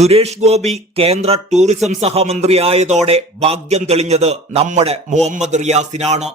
സുരേഷ് ഗോപി കേന്ദ്ര ടൂറിസം സഹമന്ത്രിയായതോടെ ഭാഗ്യം തെളിഞ്ഞത് നമ്മുടെ മുഹമ്മദ് റിയാസിനാണ്.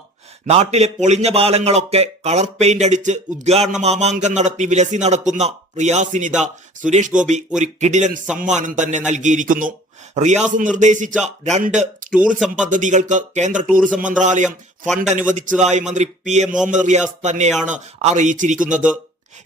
നാട്ടിലെ പൊളിഞ്ഞ പാലങ്ങളൊക്കെ കളർ പെയിന്റ് അടിച്ച് ഉദ്ഘാടന മാമാങ്കം നടത്തി വിലസി നടക്കുന്ന റിയാസിനിത സുരേഷ് ഗോപി ഒരു കിടിലൻ സമ്മാനം തന്നെ നൽകിയിരിക്കുന്നു. റിയാസ് നിർദ്ദേശിച്ച രണ്ട് ടൂറിസം പദ്ധതികൾക്ക് കേന്ദ്ര ടൂറിസം മന്ത്രാലയം ഫണ്ട് അനുവദിച്ചതായി മന്ത്രി പി എ മുഹമ്മദ് റിയാസ് തന്നെയാണ് അറിയിച്ചിരിക്കുന്നത്.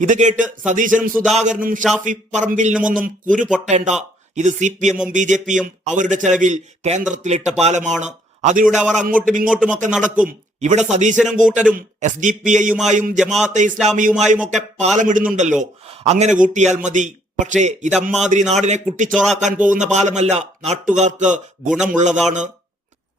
ഇത് കേട്ട് സതീശനും സുധാകരനും ഷാഫി പറമ്പിലിനും ഒന്നും കുരു പൊട്ടേണ്ട. ഇത് സി പി എമ്മും ബി ജെ പിയും അവരുടെ ചെലവിൽ കേന്ദ്രത്തിലിട്ട പാലമാണ്. അതിലൂടെ അവർ അങ്ങോട്ടും ഇങ്ങോട്ടും ഒക്കെ നടക്കും. ഇവിടെ സതീശനും കൂട്ടരും എസ് ഡി പി ഐയുമായും ജമാഅത്തെ ഇസ്ലാമിയുമായും ഒക്കെ പാലമിടുന്നുണ്ടല്ലോ. അങ്ങനെ കൂട്ടിയാൽ മതി. പക്ഷേ ഇതമ്മാതിരി നാടിനെ കുട്ടിച്ചോറാക്കാൻ പോകുന്ന പാലമല്ല. നാട്ടുകാർക്ക് ഗുണമുള്ളതാണ്.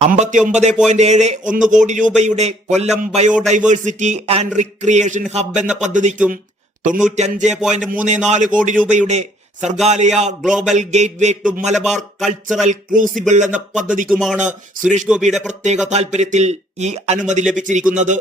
അമ്പത്തി ഒമ്പത് പോയിന്റ് ഏഴ് ഒന്ന് കോടി രൂപയുടെ Kollam biodiversity and recreation hub എന്ന പദ്ധതിക്കും തൊണ്ണൂറ്റഞ്ച് പോയിന്റ് മൂന്ന് നാല് കോടി രൂപയുടെ Sargaalaya global gateway to Malabar cultural crucible എന്ന പദ്ധതിക്കുമാണ് സുരേഷ് ഗോപിയുടെ പ്രത്യേക താല്പര്യത്തിൽ ഈ അനുമതി ലഭിച്ചിരിക്കുന്നത്.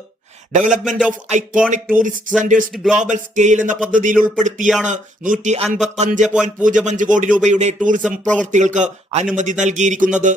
Development of iconic tourist centres global scale എന്ന പദ്ധതിയിൽ ഉൾപ്പെടുത്തിയാണ് നൂറ്റി അൻപത്തി അഞ്ച് പോയിന്റ് പൂജ്യം അഞ്ച് കോടി രൂപയുടെ ടൂറിസം പ്രവൃത്തികൾക്ക് അനുമതി നൽകിയിരിക്കുന്നത്.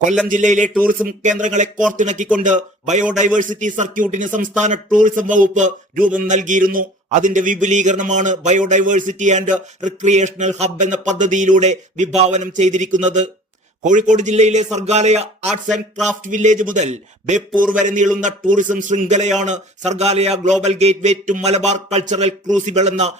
കൊല്ലം ജില്ലയിലെ ടൂറിസം കേന്ദ്രങ്ങളെ കോർത്തിണക്കിക്കൊണ്ട് ബയോഡൈവേഴ്സിറ്റി സർക്യൂട്ടിന് സംസ്ഥാന ടൂറിസം വകുപ്പ് രൂപം നൽകിയിരുന്നു. അതിന്റെ വിപുലീകരണമാണ് ബയോഡൈവേഴ്സിറ്റി ആൻഡ് റിക്രിയേഷണൽ ഹബ് എന്ന പദ്ധതിയിലൂടെ വിഭാവനം ചെയ്തിരിക്കുന്നത്. കോഴിക്കോട് ജില്ലയിലെ Sargaalaya arts and craft village മുതൽ ബേപ്പൂർ വരെ നീളുന്ന ടൂറിസം ശൃംഖലയാണ് Sargaalaya global gateway to Malabar cultural crucible എന്ന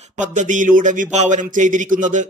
പദ്ധതിയിലൂടെ വിഭാവനം ചെയ്തിരിക്കുന്നത്.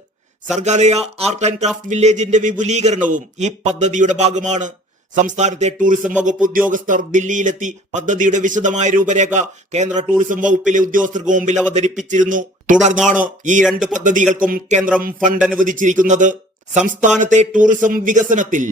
സർഗാലയ ആർട്ട് ആൻഡ് ക്രാഫ്റ്റ് വില്ലേജിന്റെ വിപുലീകരണവും ഈ പദ്ധതിയുടെ ഭാഗമാണ്. സംസ്ഥാനത്തെ ടൂറിസം വകുപ്പ് ഉദ്യോഗസ്ഥർ ദില്ലിയിലെത്തി പദ്ധതിയുടെ വിശദമായ രൂപരേഖ കേന്ദ്ര ടൂറിസം വകുപ്പിലെ ഉദ്യോഗസ്ഥർക്ക് മുമ്പിൽ അവതരിപ്പിച്ചിരുന്നു. തുടർന്നാണ് ഈ രണ്ട് പദ്ധതികൾക്കും കേന്ദ്രം ഫണ്ട് അനുവദിച്ചിരിക്കുന്നത്. സംസ്ഥാനത്തെ ടൂറിസം വികസനത്തിൽ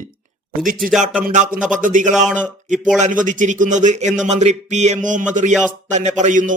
കുതിച്ചുചാട്ടമുണ്ടാക്കുന്ന പദ്ധതികളാണ് ഇപ്പോൾ അനുവദിച്ചിരിക്കുന്നത് എന്ന് മന്ത്രി പി എ മുഹമ്മദ് റിയാസ് തന്നെ പറയുന്നു.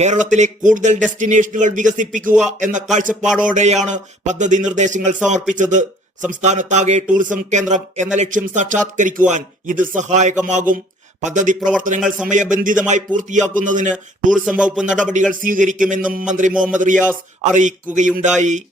കേരളത്തിലെ കൂടുതൽ ഡെസ്റ്റിനേഷനുകൾ വികസിപ്പിക്കുക എന്ന കാഴ്ചപ്പാടോടെയാണ് പദ്ധതി നിർദ്ദേശങ്ങൾ സമർപ്പിച്ചത്. സംസ്ഥാനത്താകെ ടൂറിസം കേന്ദ്രം എന്ന ലക്ഷ്യം സാക്ഷാത്കരിക്കുവാൻ ഇത് സഹായകമാകും. പദ്ധതി പ്രവർത്തനങ്ങൾ സമയബന്ധിതമായി പൂർത്തിയാക്കുന്നതിന് ടൂറിസം വകുപ്പ് നടപടികൾ സ്വീകരിക്കുമെന്നും മന്ത്രി മുഹമ്മദ് റിയാസ് അറിയിക്കുകയുണ്ടായി.